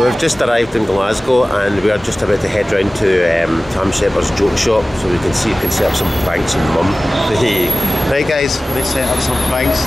so we've just arrived in Glasgow and we are just about to head round to um, Tam Shepherd's joke shop so we can see if we can set up some pranks and mum. right guys, let's set up some pranks.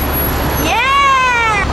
Yeah!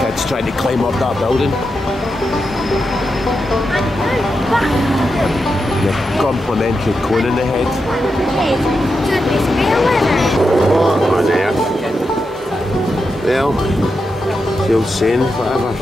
Kids trying to climb up that building. The complimentary cone in the head. What on earth? Well, the old saying, whatever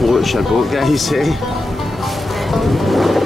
floats your boat, guys, eh?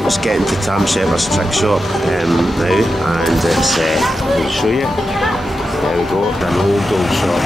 Just getting to Tam Shepherd's trick shop um, now, and it's, uh, I'll show you. There we go, an old, old shop.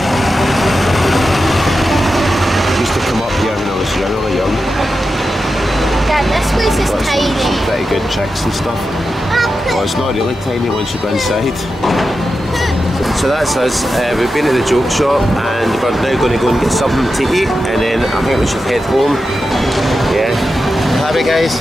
Used to come up here when I was really young. Dad, this place is Got some, some tiny. pretty good tricks and stuff. Well, it's not really tiny once you go inside. So that's us. Uh, we've been at the joke shop and we're now going to go and get something to eat and then I think we should head home. Yeah. Happy guys?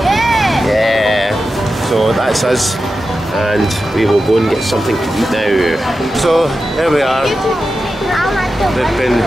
Yeah! Yeah. So that's us and we will go and get something to eat now. So there we are. We've been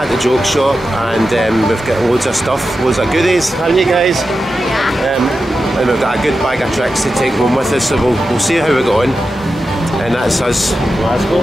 at the joke shop and um, we've got loads of stuff, loads of goodies, haven't you guys? Yeah. Um, and we've got a good bag of tricks to take home with us, so we'll, we'll see how we go on. And that's us, Glasgow.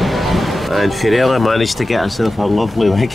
And Fiorella managed to get herself a lovely wig.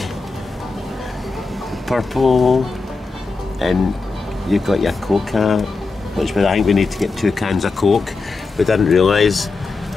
Purple. And you've got your Coca, which I think we need to get two cans of Coke. We didn't realise.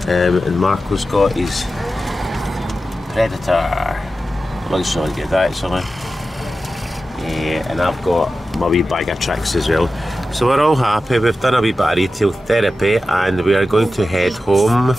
Um, and Marco's got his Predator. Looks really good actually. Yeah, and I've got my wee bag of tricks as well. So we're all happy, we've done a wee bit of retail therapy and we are going to head home.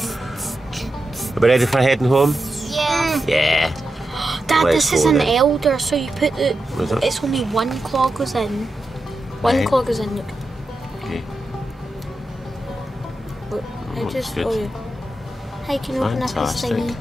Are we ready for heading home? Yeah. Yeah. Dad, Let's this is an then. elder, so you put the. It? It's only one claw goes in. One Right. claw goes in. Look. Okay. Look. I just. good. Oh yeah. Hey, can open up this thingy?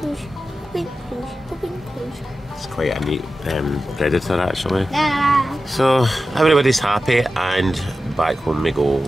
Push. Open, push. Open, push. It's quite a neat um, Predator actually. Yeah. So everybody's happy and back home we go.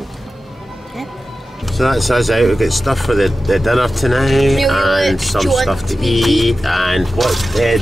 So that's us out. We've got stuff for the, the dinner tonight No, and some stuff to eat. And what uh,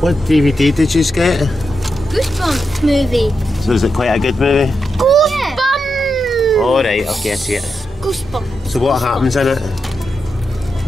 what DVD did you get? Goosebumps movie. So is it quite a good movie? Goosebumps. All right, I'll get it. Goosebumps. So what happens in it?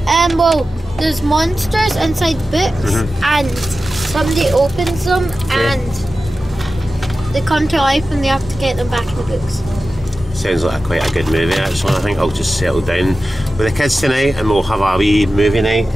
Um. Well, there's monsters inside books, Mm-hmm. and somebody opens them, and they come to life, and they have to get them back in the books. Sounds like a quite a good movie actually. I think I'll just settle down with the kids tonight and we'll have a wee movie night.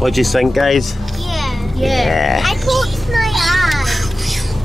What do you think, guys? Yeah. Yeah. I poked my eye.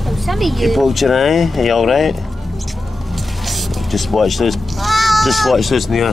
Oh, some of You you. poked your eye? Are you alright? Just watch those. Just watch those near.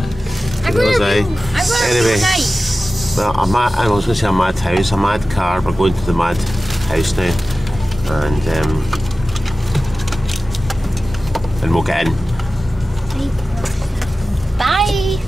I'm those gonna eye. do- I'm gonna Anyway. do nice. Well, a mad, I was going to say a mad house, a mad car. We're going to the mad house now, and um, and we'll get in. Bye.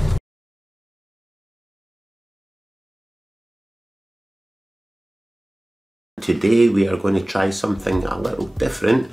Today we are going to try something a little different.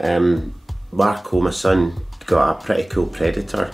Um, Marco, my son, got a pretty cool predator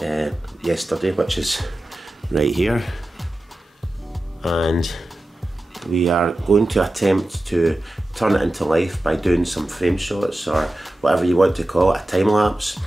uh, yesterday, which is right here, and we are going to attempt to turn it into life by doing some frame shots or whatever you want to call it, a time lapse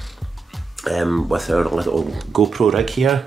um, with our little GoPro rig here.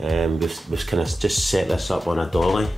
Um, we've, we've kind of just set this up on a dolly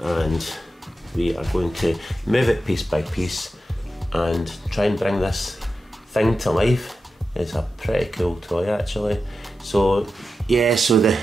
and we are going to move it piece by piece and try and bring this thing to life. It's a pretty cool toy actually. So yeah, so the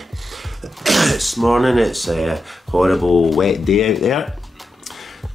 this morning it's a horrible wet day out there.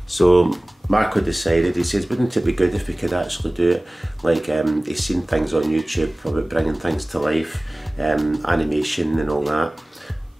So Marco decided, he says, wouldn't it be good if we could actually do it like um, he's seen things on YouTube about bringing things to life, um, animation and all that.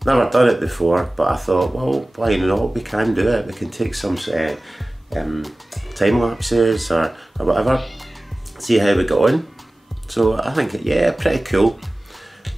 Never done it before, but I thought, well, why not? We can do it. We can take some uh, um, time lapses or, or whatever, see how we get on. So I think, yeah, pretty cool.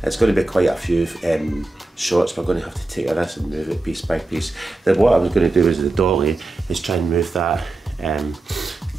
It's going to be quite a few um, shots. We're going to have to take this and move it piece by piece. Then what I was going to do is the dolly is try and move that um,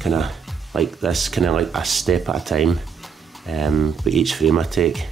kind of like this, kind of like a step at a time. Um, but each frame I take,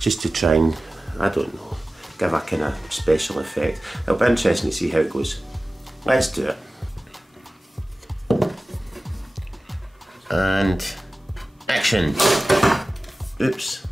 just to try and I don't know, give a kind of special effect. It'll be interesting to see how it goes. let's do it. And action. Oops.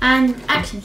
And action.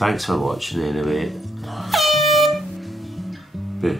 Thanks for watching anyway. Boo.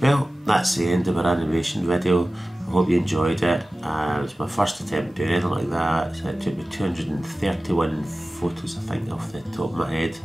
Well, that's the end of our animation video. I hope you enjoyed it. Uh, it was my first attempt doing anything like that. So it took me 231 photos, I think, off the top of my head.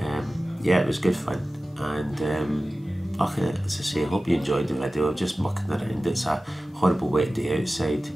Um, yeah, it was good fun. And um, okay, as I say, I hope you enjoyed the video. I'm just mucking around. It's a horrible wet day outside.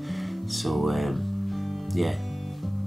So, um, yeah,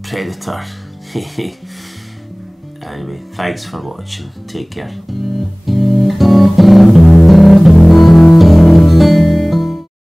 Predator. anyway, thanks for watching. Take care.